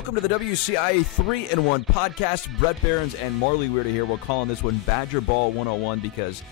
Welcome to the WCIA 3 in 1 podcast. Bret Beherns and Marley Weirder here. We're calling this one Badger Ball 101 because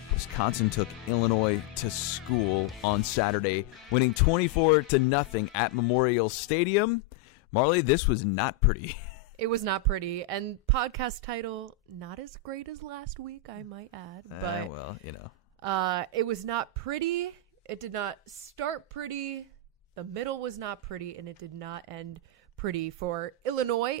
Wisconsin took Illinois to school on Saturday, winning 24 to nothing at Memorial Stadium. Marley, this was not pretty. It was not pretty, and podcast title not as great as last week, I might add. Ah, But well, you know. uh, it was not pretty. It did not start pretty. The middle was not pretty, and it did not end pretty for Illinois.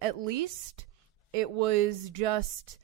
At least it was just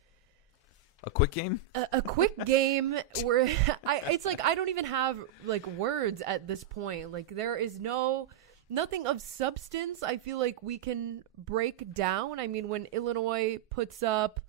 A quick game? a, a quick game where I, it's like I don't even have like words at this point. Like there is no nothing of substance. I feel like we can break down. I mean, when Illinois puts up,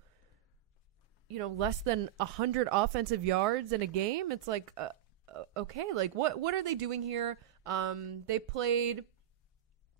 you know, less than a hundred offensive yards in a game, it's like, uh, uh, okay, like what what are they doing here? Um, they played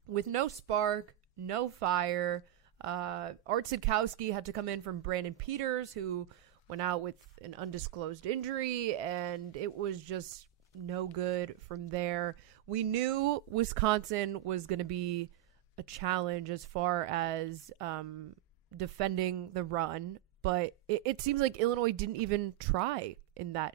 with no spark, no fire. Uh, Art Sitkowski had to come in from Brandon Peters, who went out with an undisclosed injury, and it was just no good from there. We knew Wisconsin was going to be a challenge as far as um, defending the run, but it, it seems like Illinois didn't even try in that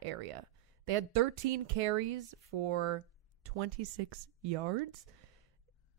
area. They had 13 carries for 26 yards.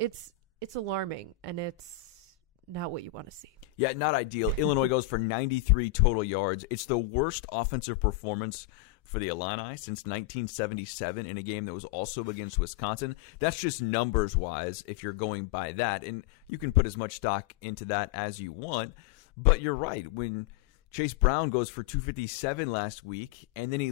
It's it's alarming, and it's not what you want to see. Yeah, not ideal. Illinois goes for 93 total yards. It's the worst offensive performance for the Illini since 1977 in a game that was also against Wisconsin. That's just numbers wise if you're going by that. And you can put as much stock into that as you want. But you're right. When Chase Brown goes for 257 last week and then he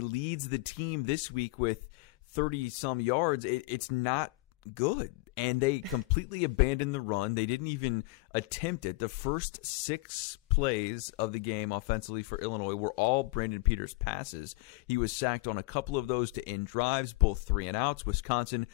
leads the team this week with 30 some yards, it, it's not good. And they completely abandoned the run. They didn't even attempt it. The first six plays of the game offensively for Illinois were all Brandon Peters passes. He was sacked on a couple of those to end drives, both three and outs. Wisconsin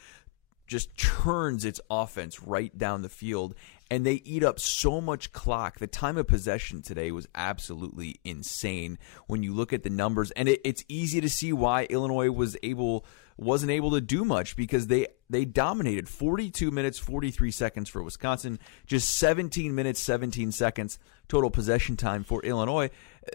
just churns its offense right down the field and they eat up so much clock. The time of possession today was absolutely insane when you look at the numbers and it, it's easy to see why Illinois was able wasn't able to do much because they they dominated 42 minutes 43 seconds for Wisconsin, just 17 minutes 17 seconds total possession time for Illinois.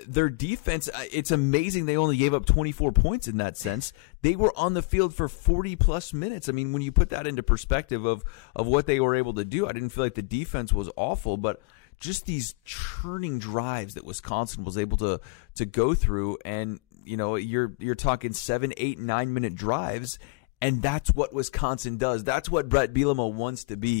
Their defense, uh, it's amazing they only gave up 24 points in that sense. They were on the field for 40 plus minutes. I mean, when you put that into perspective of of what they were able to do, I didn't feel like the defense was awful, but just these churning drives that Wisconsin was able to to go through and you know you're you're talking seven eight nine minute drives and that's what Wisconsin does. That's what Bret Bielema wants to be.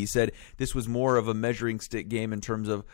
He said this was more of a measuring stick game in terms of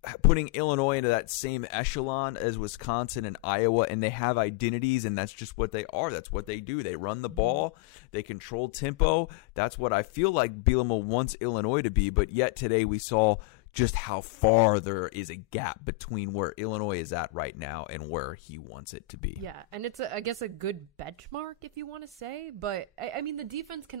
putting Illinois into that same echelon as Wisconsin and Iowa, and they have identities, and that's just what they are. That's what they do. They run the ball, they control tempo. That's what I feel like Bielema wants Illinois to be. But yet today we saw just how far there is a gap between where Illinois is at right now and where he wants it to be. Yeah, and it's a, I guess a good benchmark if you want to say, but I, I mean the defense can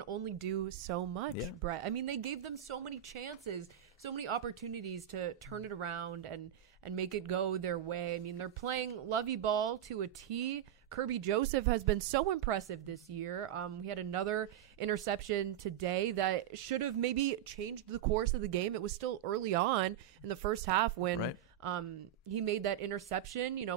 only do so much, Yeah. Brett. I mean they gave them so many chances, so many opportunities to turn it around and and make it go their way. I mean they're playing Lovie ball to a T. Kerby Joseph has been so impressive this year. Um, we had another interception today that should have maybe changed the course of the game. It was still early on in the first half when Right. um, he made that interception. You know,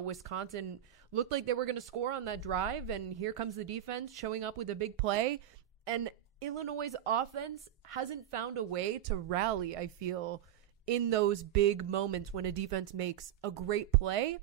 Wisconsin looked like they were going to score on that drive, and here comes the defense showing up with a big play. And Illinois' offense hasn't found a way to rally, I feel, in those big moments when a defense makes a great play.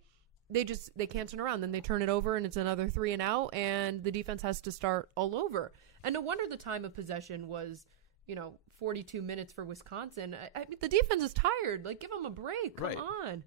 They just they can't turn around. Then they turn it over and it's another three and out, and the defense has to start all over. And no wonder the time of possession was, you know, 42 minutes for Wisconsin. I, I mean, the defense is tired. Like, give them a break. Come Right. on.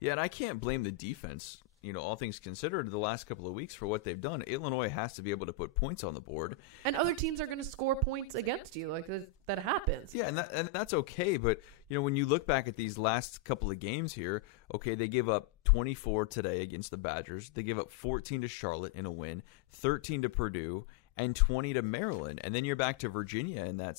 Yeah, and I can't blame the defense. You know, all things considered, the last couple of weeks for what they've done, Illinois has to be able to put points on the board. And other teams are going to score points against you. Like that, happens. Yeah, and that, and that's okay. But you know, when you look back at these last couple of games here, okay, they give up 24 today against the Badgers. They give up 14 to Charlotte in a win, 13 to Purdue, and 20 to Maryland. And then you're back to Virginia in that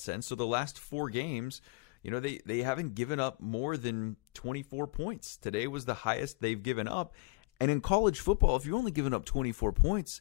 sense. So the last four games, you know, they they haven't given up more than 24 points. Today was the highest they've given up. And in college football, if you're only giving up 24 points,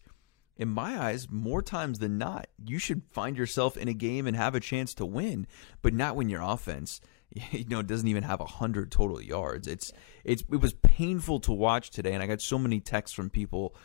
in my eyes, more times than not, you should find yourself in a game and have a chance to win, but not when your offense you know doesn't even have hundred total yards. It's it's it was painful to watch today, and I got so many texts from people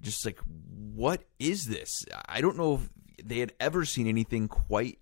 just like, what is this? I don't know if they had ever seen anything quite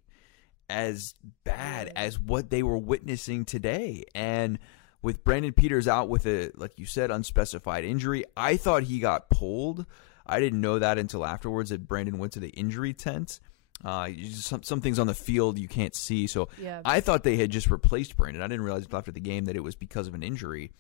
as bad as what they were witnessing today, and with Brandon Peters out with a like you said unspecified injury, I thought he got pulled. I didn't know that until afterwards that Brandon went to the injury tent. Uh, some some things on the field you can't see, so Yeah. I thought they had just replaced Brandon. I didn't realize until after the game that it was because of an injury.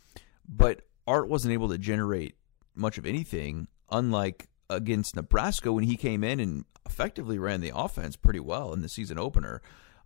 But Art wasn't able to generate much of anything, unlike against Nebraska when he came in and effectively ran the offense pretty well in the season opener.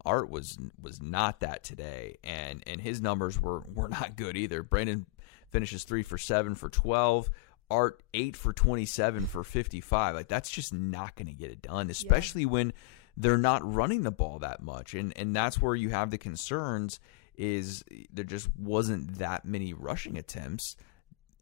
Art was was not that today, and and his numbers were were not good either. Brandon finishes three for seven for twelve. Art eight for twenty seven for fifty five. Like that's just not going to get it done, especially when they're not running the ball that much, and and that's where you have the concerns. Is there just wasn't that many rushing attempts,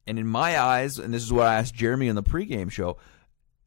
and in my eyes, and this is what I asked Jeremy on the pregame show.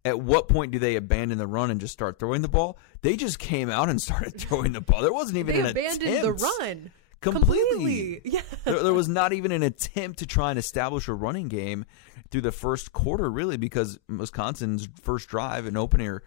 At what point do they abandon the run and just start throwing the ball? They just came out and started throwing the ball. There wasn't even They an abandoned attempt. the run completely. Yeah. there, there was not even an attempt to try and establish a running game through the first quarter, really, because Wisconsin's first drive and opener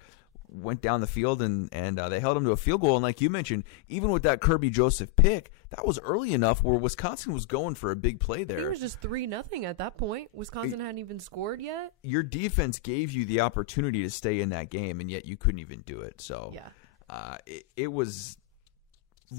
went down the field and and uh, they held them to a field goal. And like you mentioned, even with that Kerby Joseph pick, that was early enough where Wisconsin was going for a big play think it there. was just three nothing at that point. Wisconsin hadn't even scored yet. Your defense gave you the opportunity to stay in that game, and yet you couldn't even do it. So Yeah. uh, it, it was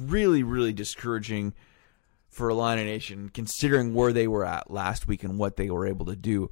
really, really discouraging for Illini Nation, considering where they were at last week and what they were able to do.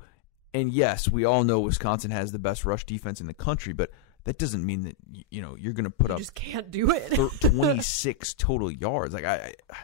And yes, we all know Wisconsin has the best rush defense in the country, but that doesn't mean that you know you're going to put You up just can't do it. 26 total yards. Like I, I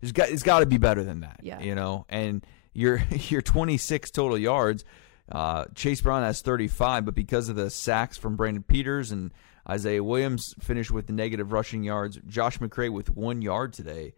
there's got it's got to be better than that. Yeah. you know, and your your 26 total yards. Uh, Chase Brown has 35, but because of the sacks from Brandon Peters and Isaiah Williams finished with the negative rushing yards. Josh McCray with one yard today.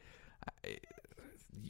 I-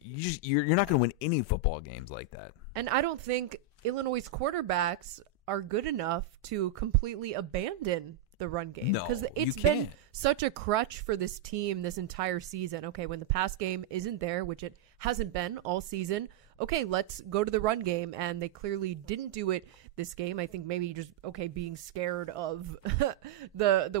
You just, you're, you're not going to win any football games like that. And I don't think Illinois' quarterbacks are good enough to completely abandon the run game No, you it's been such a crutch for this team this entire season. Okay, when the pass game isn't there, which it hasn't been all season, okay, let's go to the run game and they clearly didn't do it this game. I think maybe just okay being scared of the the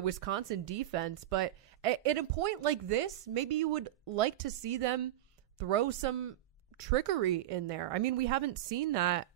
Wisconsin defense, but at, at a point like this, maybe you would like to see them throw some trickery in there. I mean, we haven't seen that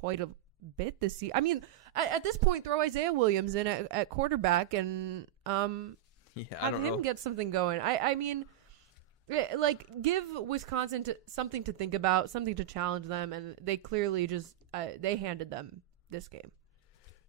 quite a bit this season. I mean, at, at this point, throw Isaiah Williams in at, at quarterback and um, Yeah, I have him know. get something going. I, I mean, eh, like give Wisconsin to, something to think about, something to challenge them, and they clearly just uh, they handed them this game.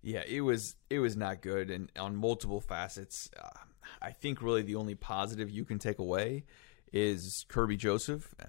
Yeah, it was it was not good, and on multiple facets. Uh, I think really the only positive you can take away is Kerby Joseph uh,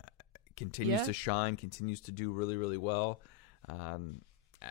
continues Yeah. to shine, continues to do really really well. Um, uh,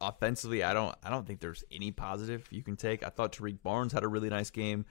offensively, I don't I don't think there's any positive you can take. I thought Tarique Barnes had a really nice game,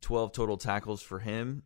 twelve total tackles for him.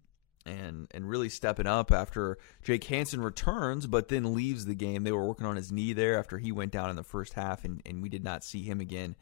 And, and really stepping up after Jake Hansen returns, but then leaves the game. They were working on his knee there after he went down in the first half, and, and we did not see him again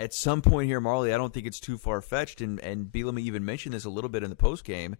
at some point here, Marley, I don't think it's too far fetched, and and Bielema even mentioned this a little bit in the post game.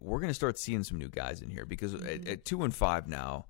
We're going to start seeing some new guys in here because at, at two and five now,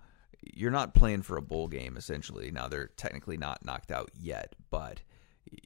you're not playing for a bowl game essentially. Now they're technically not knocked out yet, but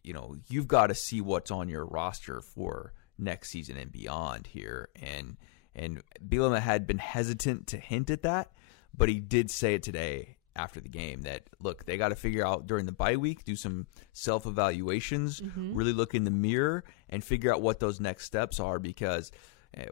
you know you've got to see what's on your roster for next season and beyond here. And and Bielema had been hesitant to hint at that, but he did say it today after the game that look, they got to figure out during the bye week, do some self evaluations, mm-hmm. really look in the mirror and figure out what those next steps are because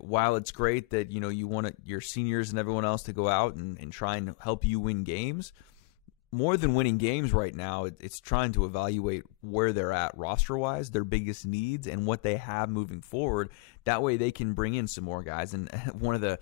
while it's great that you know you want your seniors and everyone else to go out and, and try and help you win games, more than winning games right now, it, it's trying to evaluate where they're at roster wise, their biggest needs, and what they have moving forward. That way, they can bring in some more guys. And one of the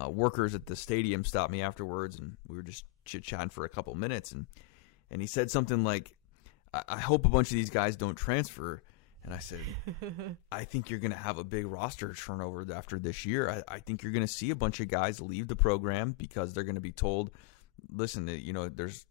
uh, workers at the stadium stopped me afterwards, and we were just chit chatting for a couple minutes, and and he said something like, I, "I hope a bunch of these guys don't transfer." And I said, I think you're going to have a big roster turnover after this year. I, I think you're going to see a bunch of guys leave the program because they're going to be told, listen, you know, there's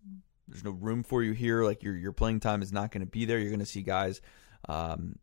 there's no room for you here. Like your your playing time is not going to be there. You're going to see guys um,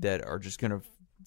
that are just going to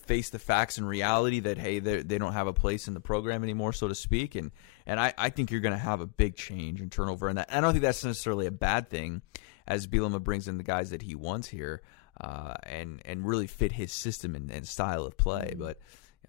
face the facts and reality that hey, they don't have a place in the program anymore, so to speak. And and I, I think you're going to have a big change in turnover, and that I don't think that's necessarily a bad thing, as Bielema brings in the guys that he wants here, uh, and and really fit his system and, and style of play. Mm-hmm. But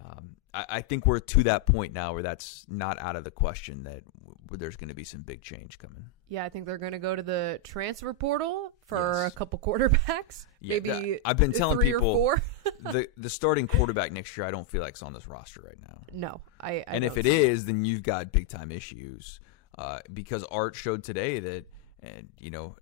um, I, I think we're to that point now where that's not out of the question that w- there's going to be some big change coming. Yeah, I think they're going to go to the transfer portal for Yes. a couple quarterbacks. Yeah, maybe that- I've been telling people- the the starting quarterback next year, I don't feel like it's on this roster right now. no, I. I and if it see is, then you've got big time issues. Uh, because Art showed today that, and you know,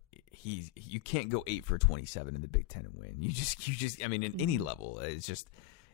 he you can't go eight for twenty seven in the Big Ten and win. You just you just I mean, in any level, it's just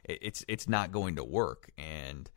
it's it's not going to work. And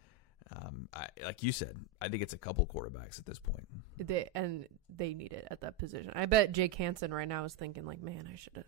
um, I, like you said, I think it's a couple quarterbacks at this point. they and they need it at that position. I bet Jake Hansen right now is thinking like, man, I should have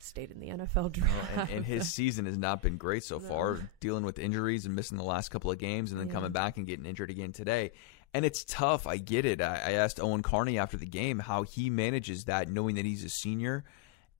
stayed in the NFL draft. and, and his season has not been great so No. far, dealing with injuries and missing the last couple of games, and then Yeah. coming back and getting injured again today. And it's tough. I get it. I, I asked Owen Carney after the game how he manages that, knowing that he's a senior,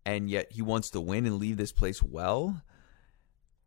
and yet he wants to win and leave this place well.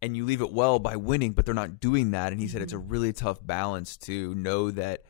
And you leave it well by winning, but they're not doing that. And he said it's a really tough balance to know that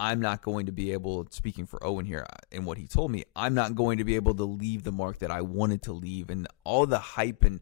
I'm not going to be able, speaking for Owen here uh, and what he told me, I'm not going to be able to leave the mark that I wanted to leave. And all the hype and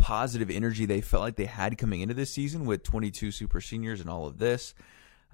positive energy they felt like they had coming into this season with 22 super seniors and all of this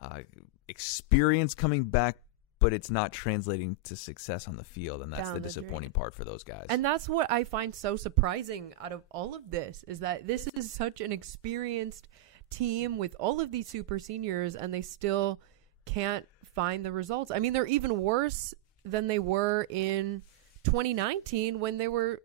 uh, experience coming back, but it's not translating to success on the field. And that's Down the the disappointing part for those guys. And that's what I find so surprising out of all of this is that this is such an experienced team with all of these super seniors and they still can't find the results. I mean, they're even worse than they were in 2019 when they were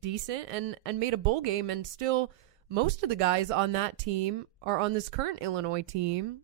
decent and and made a bowl game and still most of the guys on that team are on this current Illinois team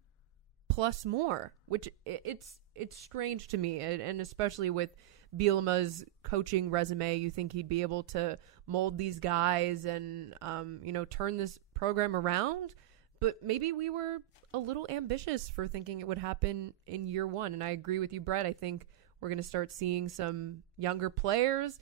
plus more, which it's it's strange to me and, especially with Bielema's coaching resume, you think he'd be able to mold these guys and um, you know turn this program around. But maybe we were a little ambitious for thinking it would happen in year one. And I agree with you, Brett. I think we're going to start seeing some younger players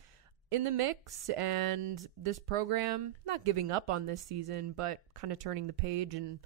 in the mix, and this program not giving up on this season, but kind of turning the page and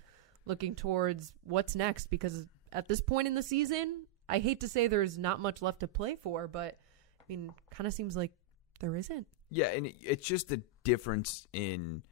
looking towards what's next. Because at this point in the season, I hate to say there's not much left to play for, but I mean, kind of seems like there isn't. Yeah, and it- it's just a difference in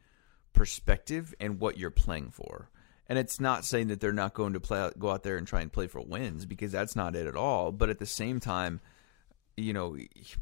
perspective and what you're playing for. And it's not saying that they're not going to play go out there and try and play for wins because that's not it at all. But at the same time, you know,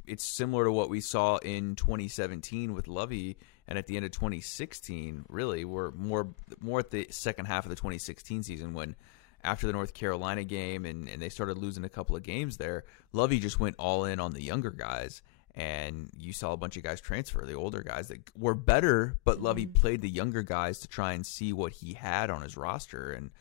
it's similar to what we saw in 2017 with Lovie, and at the end of 2016, really, we're more more at the second half of the 2016 season when after the North Carolina game and, and they started losing a couple of games there, Lovie just went all in on the younger guys. And you saw a bunch of guys transfer, the older guys that were better, but Lovie mm-hmm. played the younger guys to try and see what he had on his roster. And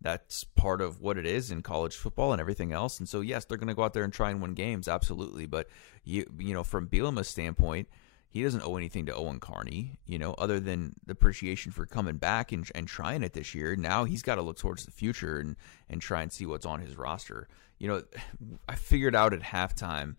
that's part of what it is in college football and everything else. And so, yes, they're going to go out there and try and win games, absolutely. But you, you know, from Bielema's standpoint, he doesn't owe anything to Owen Carney, you know, other than the appreciation for coming back and, and trying it this year. Now he's got to look towards the future and and try and see what's on his roster. You know, I figured out at halftime.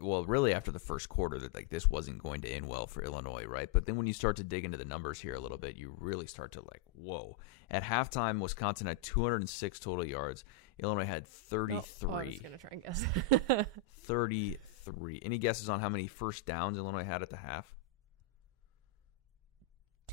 Well, really after the first quarter, that like this wasn't going to end well for Illinois, right? But then when you start to dig into the numbers here a little bit, you really start to like, whoa! At halftime, Wisconsin had 206 total yards. Illinois had 33. Oh, I was gonna try and guess. 33. Any guesses on how many first downs Illinois had at the half?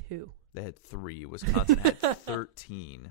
Two. They had three. Wisconsin had 13.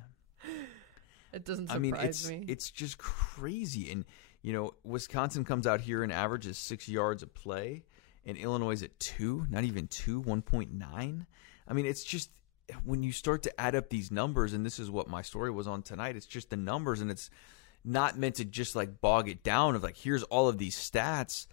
It doesn't I surprise mean, it's me. it's just crazy. And you know, Wisconsin comes out here and averages six yards a play, and Illinois is at two, not even two, one point nine. I mean, it's just when you start to add up these numbers, and this is what my story was on tonight. It's just the numbers, and it's not meant to just like bog it down of like here's all of these stats.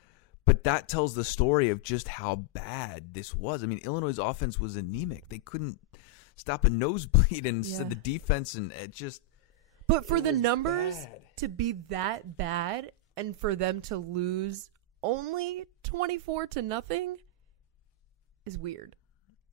But that tells the story of just how bad this was. I mean, Illinois' offense was anemic. They couldn't stop a nosebleed, and Yeah. the defense and it just But for the numbers bad. To be that bad and for them to lose only 24 to nothing is weird.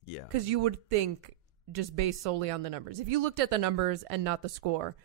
yeah. Because you would think, just based solely on the numbers, if you looked at the numbers and not the score,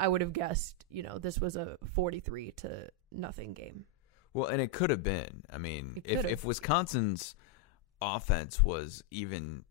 I would have guessed, you know, this was a 43 to nothing game. Well, and it could have been. I mean, if if Wisconsin's offense was even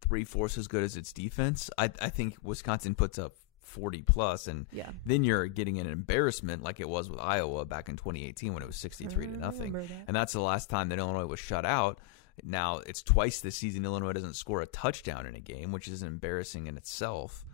three fourths as good as its defense. I I think Wisconsin puts up forty plus, and Yeah. then you're getting an embarrassment like it was with Iowa back in 2018 when it was 63 to nothing, that. and that's the last time that Illinois was shut out. Now it's twice this season Illinois doesn't score a touchdown in a game, which is embarrassing in itself.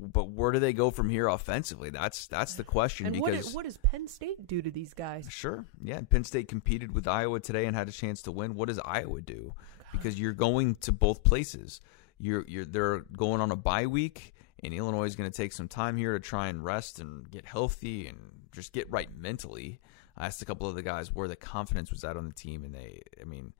But where do they go from here offensively? That's that's the question And because is, what does Penn State do to these guys? Sure. Yeah. Penn State competed with Iowa today and had a chance to win. What does Iowa do? Because you're going to both places. You're you're they're going on a bye week, and Illinois is going to take some time here to try and rest and get healthy and just get right mentally. I asked a couple of the guys where the confidence was at on the team, and they, I mean,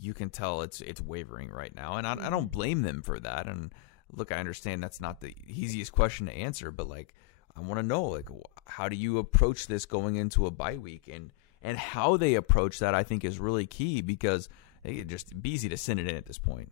you can tell it's it's wavering right now, and I, I don't blame them for that. And look, I understand that's not the easiest question to answer, but like I want to know like how do you approach this going into a bye week and and how they approach that I think is really key because it just be easy to send it in at this point.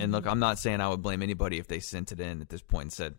And look, I'm not saying I would blame anybody if they sent it in at this point and said,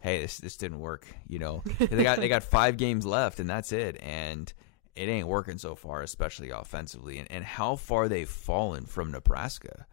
"Hey, this this didn't work." You know, they got they got five games left and that's it, and it ain't working so far, especially offensively. And and how far they've fallen from Nebraska.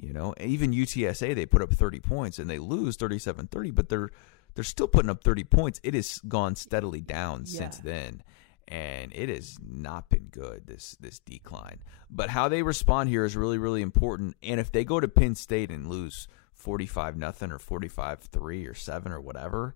You know, even UTSA they put up 30 points and they lose 37-30, but they're they're still putting up 30 points. It has gone steadily down since then, and it has not been good this this decline. But how they respond here is really really important. And if they go to Penn State and lose 45 nothing or 45-3 or 7 or whatever,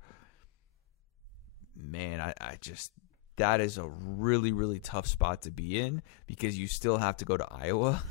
man, I, I just that is a really really tough spot to be in because you still have to go to Iowa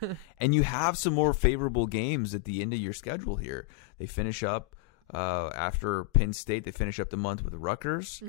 and you have some more favorable games at the end of your schedule here. They finish up uh, after Penn State. They finish up the month with Rutgers,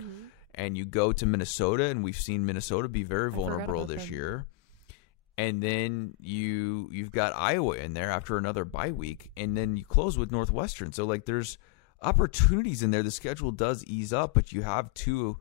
and you go to Minnesota, and we've seen Minnesota be very vulnerable this them. year. And then you you've got Iowa in there after another bye week, and then you close with Northwestern. So like there's opportunities in there. The schedule does ease up, but you have two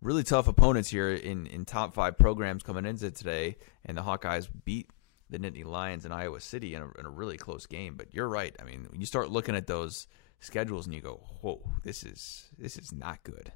really tough opponents here in, in top five programs coming into today, and the Hawkeyes beat the Nittany Lions in Iowa City in a, in a really close game. But you're right. I mean, when you start looking at those schedules and you go, "Whoa, this is this is not good."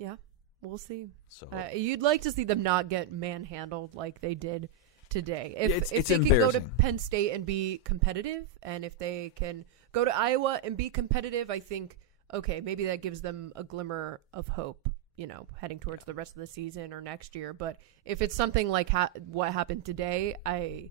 Yeah, we'll see. So Uh, you'd like to see them not get manhandled like they did today. If, it's- if it's they can go to. Penn State and be competitive, and if they can go to Iowa and be competitive, I think okay, maybe that gives them a glimmer of hope. You know, heading towards the rest of the season or next year. But if it's something like ha- what happened today, I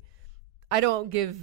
I don't give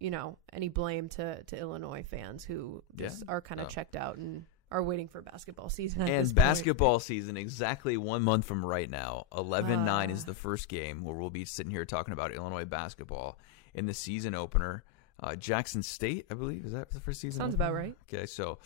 you know any blame to to Illinois fans who just are kind of Oh. checked out and are waiting for basketball season. And point. basketball season exactly one month from right now 11-9 Ah. is the first game where we'll be sitting here talking about illinois basketball in the season opener uh, jackson state i believe is that the first season Sounds opener? about right. okay so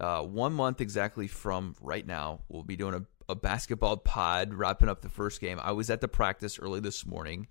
uh, one month exactly from right now we'll be doing a, a basketball pod wrapping up the first game i was at the practice early this morning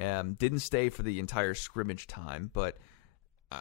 um, didn't stay for the entire scrimmage time but uh,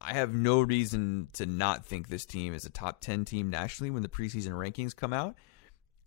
I have no reason to not think this team is a top 10 team nationally when the preseason rankings come out.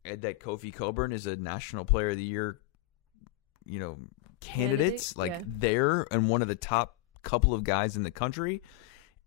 And that Kofi Cockburn is a National Player of the Year, you know, candidates Candidate, like yeah. there and one of the top couple of guys in the country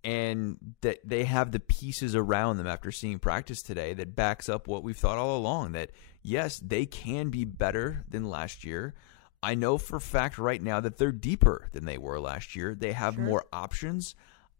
and that they have the pieces around them after seeing practice today that backs up what we've thought all along that yes, they can be better than last year. I know for a fact right now that they're deeper than they were last year. They have Sure. more options.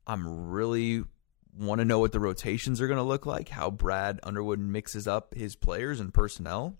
I'm really want to know what the rotations are going to look like, how Brad Underwood mixes up his players and personnel.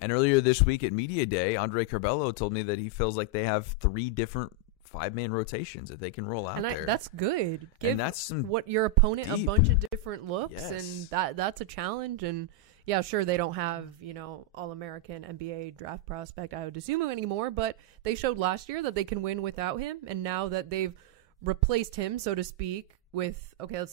And earlier this week at Media Day, Andre Curbelo told me that he feels like they have three different five man rotations that they can roll out and I, there. that's good. Give and that's what your opponent a bunch of different looks, Yes. and that that's a challenge. And yeah, sure, they don't have you know all American NBA draft prospect I would assume anymore, but they showed last year that they can win without him, and now that they've replaced him, so to speak, with okay, let's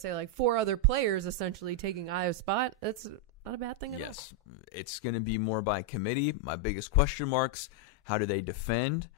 say like four other players essentially taking Ayo's spot. That's not a bad thing at all. Yes, it's going to be more by committee. My biggest question marks: How do they defend?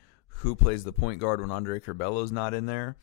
Who plays the point guard when Andre Curbelo's not in there?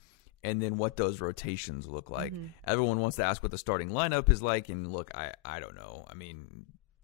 And then what those rotations look like. Mm-hmm. Everyone wants to ask what the starting lineup is like, and look, I I don't know. I mean,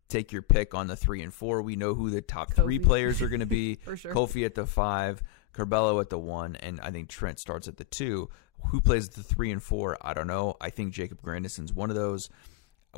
take your pick on the three and four. We know who the top three players are going to be. For sure. Kofi at the five, Curbelo at the one, and I think Trent starts at the two. Who plays at the three and four? I don't know. I think Jacob Grandison's one of those.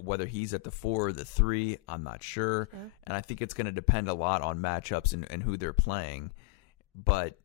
Whether he's at the four or the three, I'm not sure. And I think it's going to depend a lot on matchups and, and who they're playing. But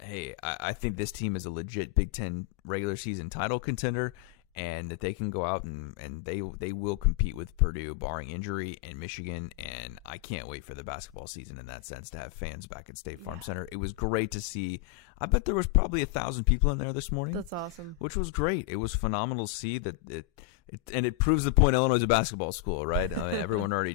hey, I, I think this team is a legit Big Ten regular season title contender, and that they can go out and, and they they will compete with Purdue, barring injury, and Michigan. And I can't wait for the basketball season in that sense to have fans back at State Farm Yeah. Center. It was great to see. I bet there was probably a thousand people in there this morning That's awesome. which was great. It was phenomenal to see that it, it and it proves the point. Illinois is a basketball school, right? I mean, everyone already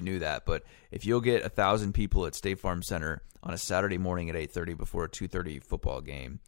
knew that, but if you'll get a thousand people at State Farm Center on a Saturday morning at eight thirty before a two thirty football game,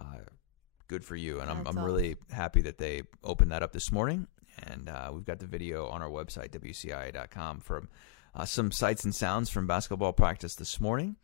uh, good for you. And I'm I'm really happy that they opened that up this morning. And uh, we've got the video on our website wcia.com from uh, some sights and sounds from basketball practice this morning.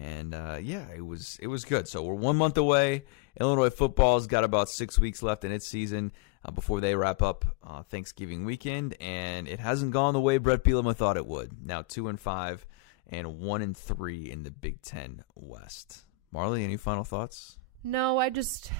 And uh, yeah, it was it was good. So we're one month away. Illinois football's got about six weeks left in its season uh, before they wrap up uh, Thanksgiving weekend, and it hasn't gone the way Bret Bielema thought it would. Now two and five, and one and three in the Big Ten West. Marley, any final thoughts? No, I just,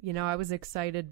you know, I was excited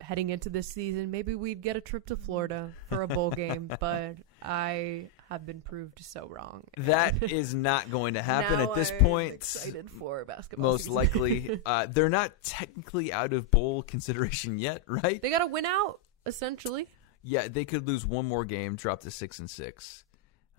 heading into this season. Maybe we'd get a trip to Florida for a bowl game, but I have been proved so wrong. That is not going to happen at this I'm point. Excited for basketball. Most season. likely, uh, they're not technically out of bowl consideration yet, right? they got to win out essentially. Yeah, they could lose one more game, drop to six and six.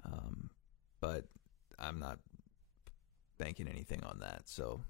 Um, but I'm not banking anything on that. So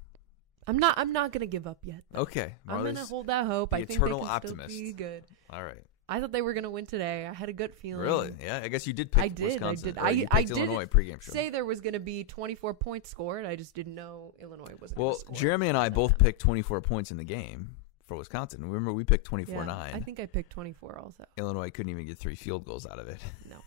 I'm not. I'm not gonna give up yet. okay, I'm gonna Marley's- hold that hope. the I think they eternal can optimist. still be good. all right. I thought they were gonna win today. I had a good feeling. Really? Yeah, I guess you did pick I did, I Wisconsin. did. or I- you I picked did Illinois pregame show. Say there was gonna be 24 points scored. I just didn't know Illinois was. well, score Jeremy and I both picked 24 points in the game for Wisconsin. Remember, we picked 24 Yeah, 9. I think I picked 24 also. Illinois couldn't even get three field goals out of it. No,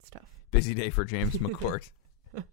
it's tough. Busy day for James McCourt.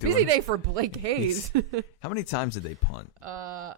Busy doing- day for Blake Hayes. How many times did they punt? uh,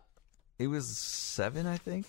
It was seven, I think.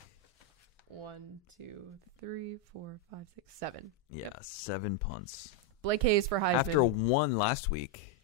one, two, three, four, five, six, seven. Yeah, seven punts. Blake Hayes for Heisman. After one last week,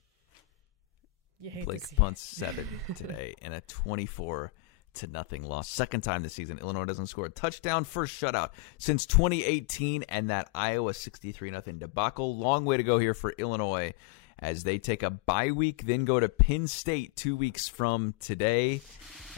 you hate Blake to see it. punts seven today in a 24 to nothing loss. Second time this season, Illinois doesn't score a touchdown. First shutout since 2018, and that Iowa 63 nothing debacle. Long way to go here for Illinois as they take a bye week, then go to Penn State two weeks from today.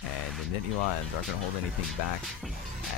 And the Nittany Lions aren't going to hold anything back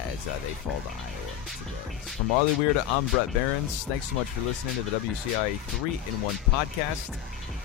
as uh, they fall to Iowa today. From Marley Weird, I'm Bret Beherns. Thanks so much for listening to the WCIA 3 in 1 podcast.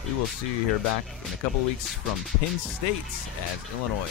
We will see you here back in a couple weeks from Penn State as Illinois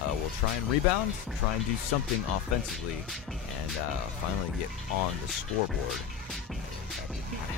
uh, will try and rebound, try and do something offensively, and uh, finally get on the scoreboard.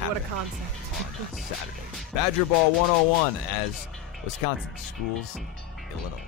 What a concept. on Saturday. Badger Ball 101 as Wisconsin schools Illinois.